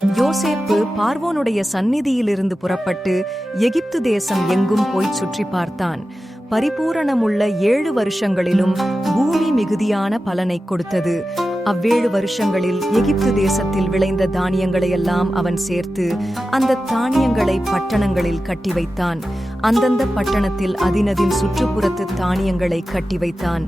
யோசேப்பு பார்வோனுடைய சந்நிதியிலிருந்து புறப்பட்டு எகிப்து தேசம் எங்கும் போய் சுற்றி பார்த்தான். பரிபூரணமுள்ள ஏழு வருஷங்களிலும் பூமி மிகுதியான பலனை கொடுத்தது. அவ்வேழு வருஷங்களில் எகிப்து தேசத்தில் விளைந்த தானியங்களை எல்லாம் அவன் சேர்த்து அந்த தானியங்களை பட்டணங்களில் கட்டி வைத்தான். அந்தந்த பட்டணத்தில் அதினதின் சுற்றுப்புறத்து தானியங்களை கட்டி வைத்தான்.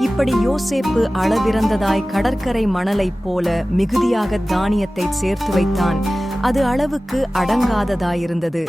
இப்படி யோசேப்பு அளவிறந்ததாய் கடற்கரை மணலைப் போல மிகுதியாக தானியத்தை சேர்த்து வைத்தான். அது அளவுக்கு அடங்காததாயிருந்தது.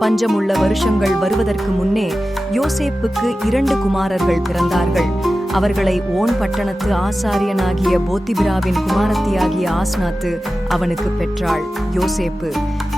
பஞ்சமுள்ள வருஷங்கள் வருவதற்கு முன்னே யோசேப்புக்கு இரண்டு குமாரர்கள் பிறந்தார்கள். அவர்களை ஓன் பட்டணத்து ஆசாரியனாகிய போத்திபிராவின் குமாரத்தியாகிய ஆஸ்நாத்து அவனுக்கு பெற்றாள் யோசேப்பு.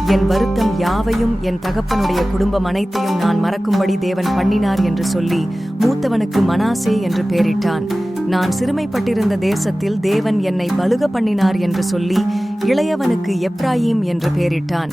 என் வருத்தம் யாவையும் என் தகப்பனுடைய குடும்பம் அனைத்தையும் நான் மறக்கும்படி தேவன் பண்ணினார் என்று சொல்லி மூத்தவனுக்கு மனாசே என்று பெயரிட்டான். நான் சிறுமைப்பட்டிருந்த தேசத்தில் தேவன் என்னை பலுக பண்ணினார் என்று சொல்லி இளையவனுக்கு எப்ராஹிம் என்று பெயரிட்டான்.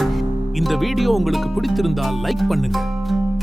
இந்த வீடியோ உங்களுக்கு பிடித்திருந்தால் லைக் பண்ணுங்க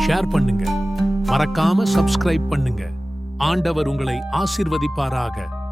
ஷேர் பண்ணுங்க மறக்காம சப்ஸ்கிரைப் பண்ணுங்க. ஆண்டவர் உங்களை ஆசிர்வதிப்பாராக.